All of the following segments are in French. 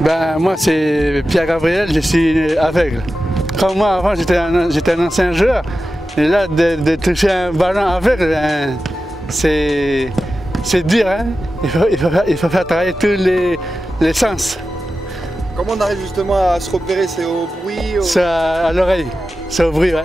Ben, moi, c'est Pierre Gabriel, je suis aveugle. Comme moi, avant, j'étais un, ancien joueur. Et là, de, toucher un ballon aveugle, ben, c'est dur. Hein? Il, faut, faire travailler tous les, sens. Comment on arrive justement à se repérer? C'est au bruit C'est à, l'oreille. C'est au bruit, ouais.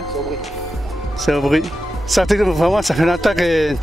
C'est au bruit. C'est au bruit. Vraiment, ça fait longtemps que,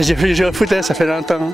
j'ai fait jouer au foot, hein, ça fait longtemps.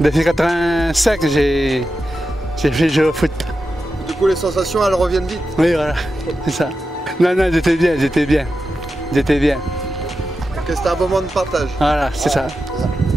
Depuis 85, j'ai j'ai fait jouer au foot. Du coup, les sensations, elles reviennent vite Oui, voilà, c'est ça. Non, non, j'étais bien, j'étais bien. J'étais bien. C'était un moment de partage. Voilà, c'est ça.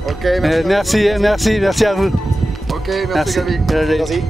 Ok, merci. Euh, merci, merci, merci à vous. Ok, merci, Gabi. Merci.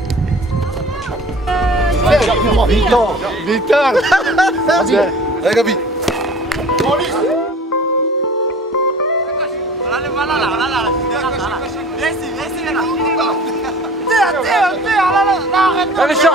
Victor Victor Vas-y Allez Gabi Allez,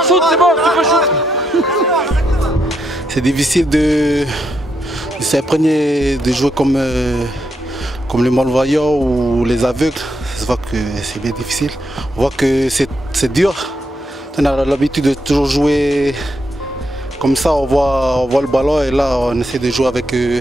Shoot, c'est bon, tu peux. C'est difficile de, s'imprégner de jouer comme, euh, comme les malvoyants ou les aveugles. Que c'est bien difficile. On voit que c'est dur. On a l'habitude de toujours jouer comme ça, on voit, on voit le ballon et là on essaie de jouer avec euh,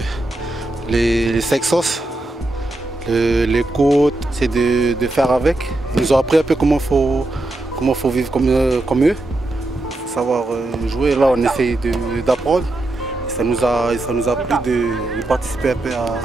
les, les sexos, les côtes, c'est de, faire avec. Ils nous ont appris un peu comment il faut comment faut vivre comme, euh, eux, savoir euh, jouer. Là, on essaye d'apprendre. Ça nous a, ça nous a plu de, participer un peu à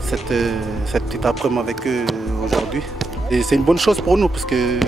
cette, euh, cette petite après-midi avec eux aujourd'hui. Et c'est une bonne chose pour nous parce que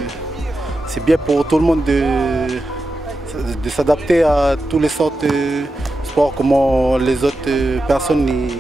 c'est bien pour tout le monde de, de s'adapter à tous les sortes de sports, comment les autres personnes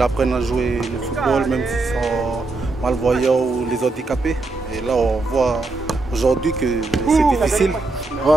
ils, apprennent à jouer le football, même s'ils sont malvoyants ou les handicapés. Et là, on voit aujourd'hui que c'est difficile.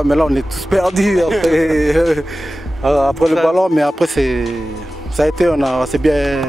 mais là, on est tous perdus après, euh, après le ballon, mais après, ça a été, on s'est bien,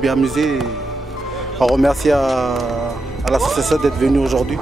bien amusé. On remercie à, à l'association d'être venu aujourd'hui.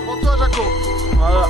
Devant toi, Jaco. Voilà.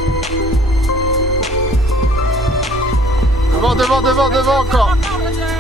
Devant, devant, devant, devant encore.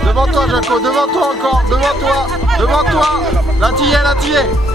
Devant toi, Jaco. Devant toi encore. Devant toi. Devant toi. La tillée, la.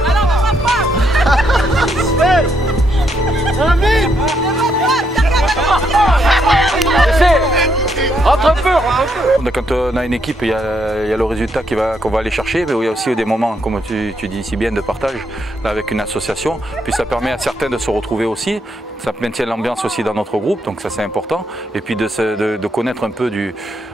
Quand on a une équipe, il y a, le résultat qu'on va, aller chercher, mais il y a aussi des moments, comme tu, dis si bien, de partage avec une association. Puis ça permet à certains de se retrouver aussi. Ça maintient l'ambiance aussi dans notre groupe, donc ça c'est important. Et puis de, connaître un peu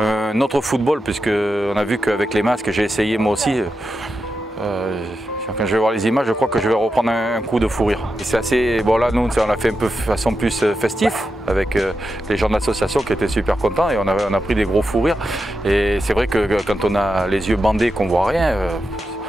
euh, notre football, puisqu'on a vu qu'avec les masques, j'ai essayé moi aussi. Euh, quand je vais voir les images, je crois que je vais reprendre un, coup de fou rire. C'est assez, bon là nous on l'a fait un peu de façon plus euh, festif avec euh, les gens de l'association qui étaient super contents et on a, on a pris des gros fous rires. Et c'est vrai que quand on a les yeux bandés qu'on voit rien, euh,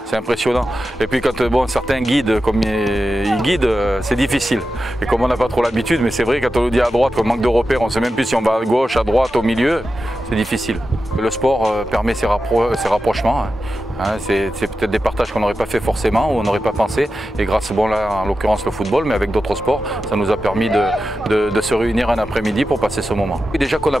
c'est impressionnant. Et puis quand bon, certains guident comme ils guident, c'est difficile. Et comme on n'a pas trop l'habitude, mais c'est vrai quand on nous dit à droite qu'on manque de repères, on ne sait même plus si on va à gauche, à droite, au milieu, c'est difficile. Le sport permet ces, rapprochements. Hein. Hein, c'est peut-être des partages qu'on n'aurait pas fait forcément ou on n'aurait pas pensé. Et grâce, bon là en l'occurrence le football, mais avec d'autres sports, ça nous a permis de, se réunir un après-midi pour passer ce moment. Déjà qu'on n'a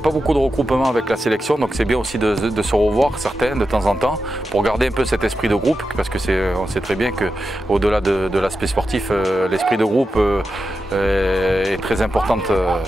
pas beaucoup de regroupement avec la sélection, donc c'est bien aussi de, se revoir certains de temps en temps pour garder un peu cet esprit de groupe, parce que on sait très bien qu'au-delà de, l'aspect sportif, euh, l'esprit de groupe euh, est très important euh,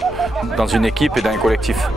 dans une équipe et dans un collectif.